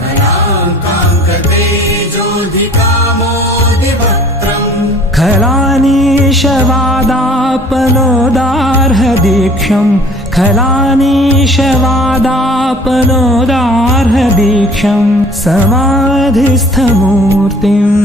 कलाङ्काङ्कतेजोऽधिकामोदिवक्त्रम् खलानीशवादापनोदार्हदीक्षम् खलानीशवादापनोदार्हदीक्षम् समाधिस्थमूर्तिम्।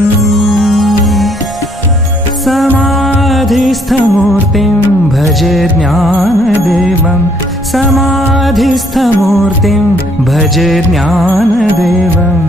समाधिस्थमूर्तिम्। भजे ज्ञानदेवम् समाधिस्थमूर्तिम् भजे ज्ञानदेवम्।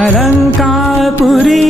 अलङ्कारपुरीरम्य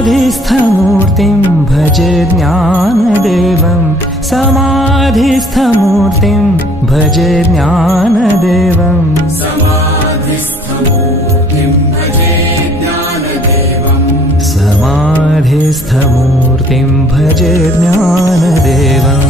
समाधिस्थमूर्तिम् भजे ज्ञानदेवम् समाधिस्थमूर्तिम् भजे ज्ञानदेवम् समाधिस्थमूर्तिम् भजे ज्ञानदेवम्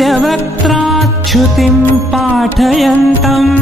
वक्त्राच्छ्रुतिम् पाठयन्तम्।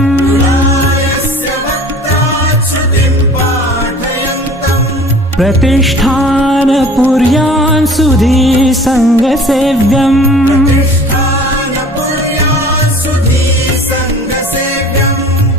प्रतिष्ठानपुर्यान् सुधी सङ्गसेव्यम्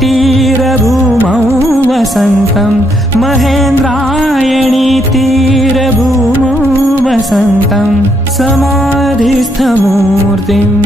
तीरभूमौ वसन्तम् महेन्द्रायणी तीरभूमौ वसन्तम् समाधिस्थमूर्तिम्।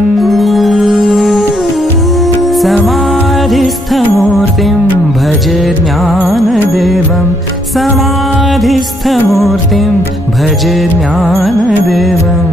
समाधिस्थमूर्तिम् भजे ज्ञानदेवम् समाधिस्थमूर्तिम् भजे ज्ञानदेवम्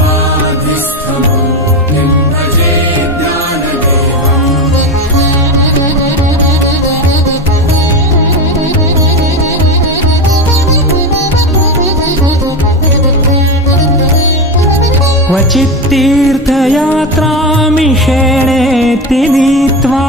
क्वचित्तीर्थयात्रामिषेणेति नीत्वा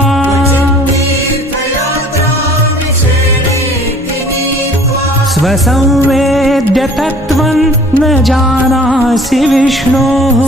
स्वसंवेद्य तत्त्वं न जानासि विष्णोः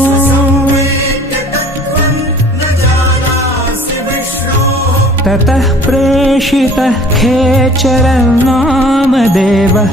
ततः प्रेषितः खेचरं नामदेवः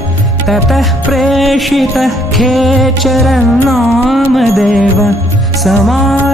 ततः प्रेषितः खेचरं नामदेव समाधिस्थमूर्तिम्।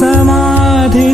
समाधिस्थमूर्तिं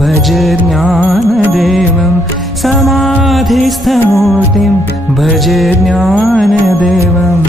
भज ज्ञानदेवं समाधिस्थमूर्तिं भज ज्ञानदेवम्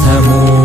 समाधिस्थमूर्तिं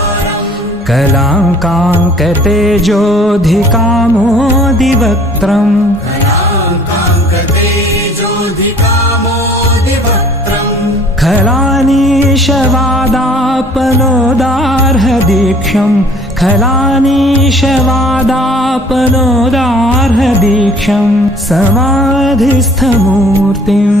खलानीशवादापनोदार्हदीक्षम् खलानीशवादापनोदार्हदीक्षम् समाधिस्थमूर्तिम्।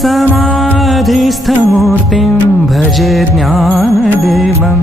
समाधिस्थमूर्तिं भजे ज्ञानदेवं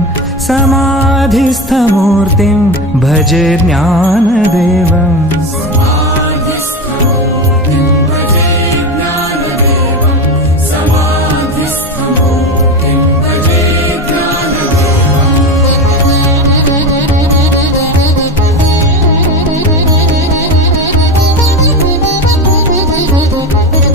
समाधिस्थमूर्तिं भज ज्ञानदेवम्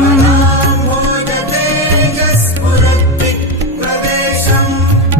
पदाम्भोजतेजः स्फुरदिक्प्रदेशम्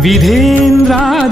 विधीन्द्रादिदेवैः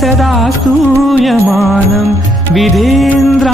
सदा स्तूयमानम् विधीन्द्रादिदेवैः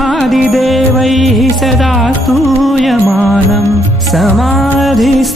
सदा स्तूयमानम् समाधिस्थमूर्तिम्।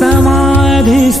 समाधिस्थमूर्तिं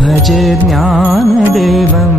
भज ज्ञानदेवम्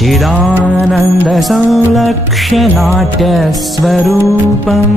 चिदानन्दसंलक्ष्य नाट्यस्वरूपम्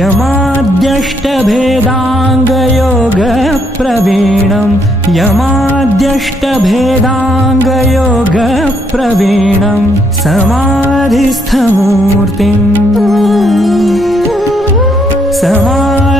यमाद्यष्टभेदाङ्गयोगप्रवीणम् यमाद्यष्टभेदाङ्गयोगप्रवीणम् समाधिस्थमूर्तिम्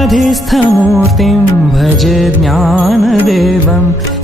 समाधिस्थमूर्तिं भज ज्ञानदेवम्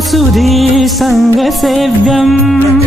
सुधी सङ्गसेव्यम्।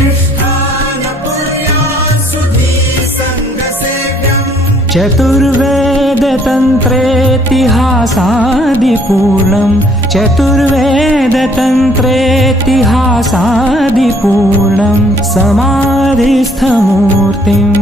चतुर्वेदतन्त्रेतिहासादिपूर्णम्। चतुर्वेदतन्त्रेतिहासादिपूर्णम् समाधिस्थमूर्तिम्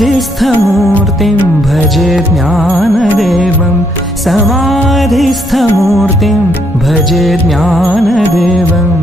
समाधिस्थमूर्तिं भज ज्ञानदेवम् समाधिस्थमूर्तिं भज ज्ञानदेवम्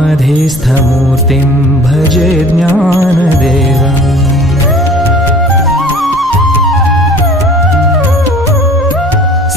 समाधिस्थमूर्तिं भज ज्ञानदेवम्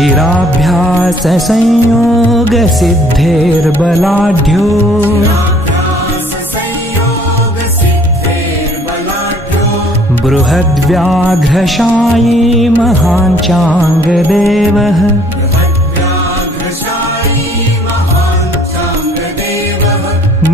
चिराभ्याससंयोगसिद्धेर्बलाढ्यो संयोगसिद्धेर्बलाढ्यो बृहद्व्याघ्रशायी महान् चाङ्गदेवः बृहद्व्याघ्रशायी महान् चाङ्गदेवः।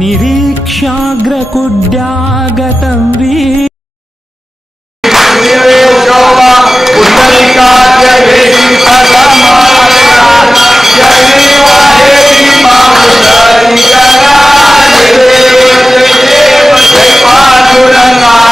निरीक्ष्याग्रकुड्यागतं वी Será